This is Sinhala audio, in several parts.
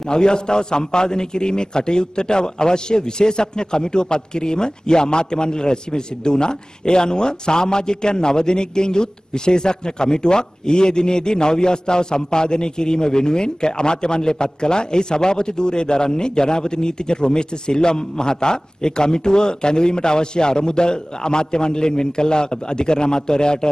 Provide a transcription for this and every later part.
නව්‍යවස්ථාව සම්පාදනය කිරීමේ කටයුත්තට අවශ්‍ය විශේෂඥ කමිටුව පත් කිරීම ඊ අමාත්‍ය මණ්ඩල රැස්වීමේ සිද්ධ වුණා. ඒ අනුව සමාජිකයන් නව දෙනෙක්ගෙන් යුත් විශේෂඥ කමිටුවක් ඊයේ දිනේදී නව්‍යවස්ථාව සම්පාදනය කිරීම වෙනුවෙන් අමාත්‍ය මණ්ඩලය පත් කළා. ඒ සභාපති ධූරය දරන්නේ ජනාධිපති නීතිඥ රොමේෂ් සිල්වා මහතා. ඒ කමිටුව කැඳවීමට අවශ්‍ය අරමුදල් අමාත්‍ය මණ්ඩලයෙන් වෙන් කළා අධිකරණ අමාත්‍යවරයාට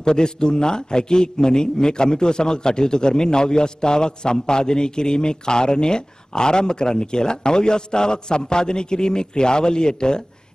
උපදෙස් දුන්නා. හැකි ඉක්මනින් මේ කමිටුව සමග කටයුතු කරමින් නව ව්‍යවස්ථාවක් සම්පාදනය කිරීමේ කාරණය ආරම්භ කරන්න කියලා නව ව්‍යවස්ථාවක් සම්පාදනය කිරීමේ ක්‍රියාවලියට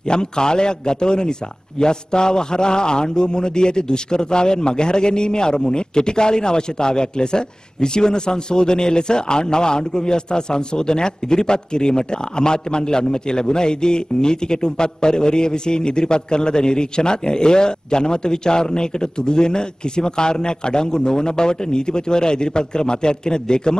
යම් කාලයක් ගතවන නිසා ව්‍යවස්ථාව හරහා ආණ්ඩුව මුණ දී ඇති දුෂ්කරතාවයන් මගහැර ගැනීමේ අරමුණේ කෙටි කාලීන අවශ්‍යතාවයක් ලෙස විසිවන සංශෝධනයේ ලෙස නව ආණ්ඩුක්‍රම ව්‍යවස්ථා සංශෝධනයක් ඉදිරිපත් කිරීමට අමාත්‍ය මණ්ඩල අනුමැතිය ලැබුණා. එෙහිදී නීති කෙටුම්පත් වරිය විසින් ඉදිරිපත් කරන ලද නිරීක්ෂණත් එය ජනමත විචාරණයකට තුඩු දෙන කිසිම කාරණයක් අඩංගු නොවන බවට නීතිපතිවරයා ඉදිරිපත් කර මතයක් කියන දෙකම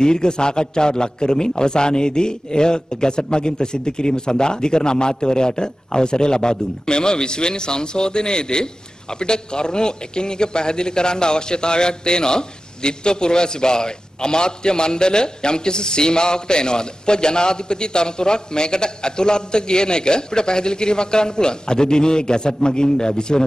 දීර්ඝ සාකච්ඡාවට ලක් කරමින් අවසානයේදී එය ගැසට් මගින් ප්‍රසිද්ධ කිරීම සඳහා අධිකරණ අමාත්‍යවරයාට අවසරය ලබා දුන්නා. මෙම 20 වෙනි සංශෝධනයේදී අපිට කරුණු එකින් එක පැහැදිලි කරන්න අවශ්‍යතාවයක් තියෙනවා. දිත්ව පුරවැසි භාවය. අමාත්‍ය මණ්ඩල යම්කිසි සීමාවකට එනවාද? උප ජනාධිපති තනතුරක් මේකට ඇතුළත්ද කියන එක අපිට පැහැදිලි කිරීමක් කරන්න පුළුවන්. අද දිනේ ගැසට් මගින් විසිවන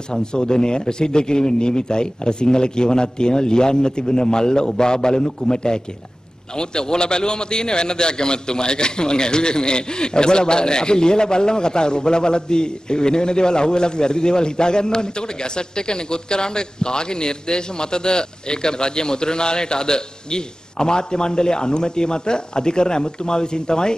සංශෝධනය ප්‍රසිද්ධ කිරීමෙන් නියමිතයි. අර සිංහල කියවනක් තියෙනවා ලියන්න තිබෙන මල්ල ඔබා බලනු කුමටෑ කියලා. නමුත් ඔයාලා බැලුවම තියෙන වෙන දෙයක් ඇමතුමා. ඒකයි මම ඇහුවේ මේ. ඔයාලා අපි ලියලා බලලම කතා කරු. ඔයාලා බලද්දී වෙන වෙන දේවල් අහුවෙලා අපි වැරදි දේවල් හිතා ගන්න ඕනේ. එතකොට ගැසට් එක නිකුත් කරන්න කාගේ නිර්දේශ මතද ඒක රජ්‍ය මුද්‍රණාලයට අද ගියේ? අමාත්‍ය මණ්ඩලයේ අනුමැතිය මත අධිකරණ ඇමතුමා විසින් තමයි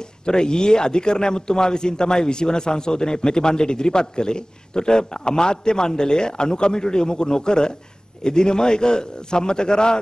ඒතර ඊයේ අධිකරණ ඇමතුමා විසින් තමයි 20 වන සංශෝධනයේ මෙති මණ්ඩලයට ඉදිරිපත් කළේ. ඒතකොට අමාත්‍ය මණ්ඩලය අනු කමිටුවට යොමු නොකර එදිනම ඒක සම්මත කරා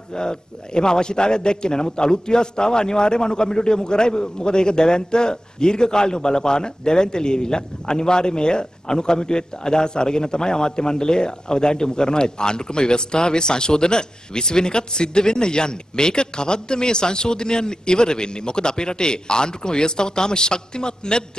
එම අවශ්‍යතාවයක් දැක්කේ නැහැ. නමුත් අලුත් ව්‍යවස්ථාව අනිවාර්යයෙන්ම අනු කමිටුවට යොමු කරයි. මොකද ඒක දැවැන්ත දීර්ඝ කාලින බලපාන දැවැන්ත ලියවිල්ලක්. අනිවාර්යයෙන්ම එය අනු කමිටුවෙත් අදහස් අරගෙන තමයි අමාත්‍ය මණ්ඩලය අවධානයට යොමු කරනවා. ආණ්ඩුක්‍රම ව්‍යවස්ථාවේ සංශෝධන 20 වෙනි එකත් සිද්ධ වෙන්න යන්නේ. මේක කවද්ද මේ සංශෝධනයන් ඉවර වෙන්නේ? මොකද අපේ රටේ ආණ්ඩුක්‍රම ව්‍යවස්ථාව තාම ශක්තිමත් නැද්ද?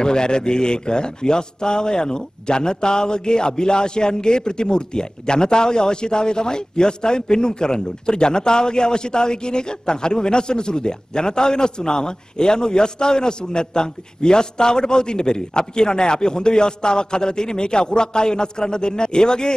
ඔබ වැරදි ඒක. ව්‍යවස්ථාව යනු ජනතාවගේ අභිලාෂයන්ගේ ප්‍රතිමූර්තියයි. ජනතාවගේ අවශ්‍ය අවශ්‍යතාවය තමයි ව්‍යවස්ථාවෙන් පෙන්눔 කරන්න ඕනේ. ඒතර ජනතාවගේ අවශ්‍යතාවය කියන එක නැත්නම් හරිම වෙනස් වෙන සුළු දෙයක්. ජනතාව වෙනස් වුණාම ඒ අනුව ව්‍යවස්ථාව වෙනස් වුනේ නැත්නම් ව්‍යවස්ථාවට පවතින්න බැරි වෙයි. අපි කියනවා නෑ අපි හොඳ ව්‍යවස්ථාවක් හදලා තියෙන්නේ මේකේ අකුරක් ආයෙ වෙනස් කරන්න දෙන්නේ ඒ වගේ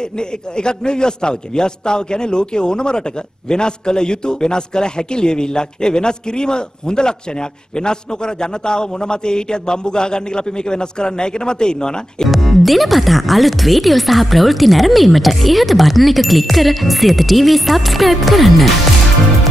එකක් නෙවෙයි ව්‍යවස්ථාව කියන්නේ. ව්‍යවස්ථාව කියන්නේ ලෝකයේ ඕනම රටක වෙනස් කළ යුතු වෙනස් කළ හැකි ලියවිල්ලක්. ඒ වෙනස් කිරීම හොඳ ලක්ෂණයක්. වෙනස් නොකර ජනතාව මොන මතේ හිටියත් බම්බු ගහ ගන්න කියලා අපි මේක වෙනස් කරන්නේ නැහැ කියන මතේ ඉන්නවනම් දිනපතා අලුත් වීඩියෝ සහ ප්‍රවෘත්ති නැරඹීමට ඉහත බටන එක ක්ලික් කර සියත TV සබස්ක්‍රයිබ් කරන්න.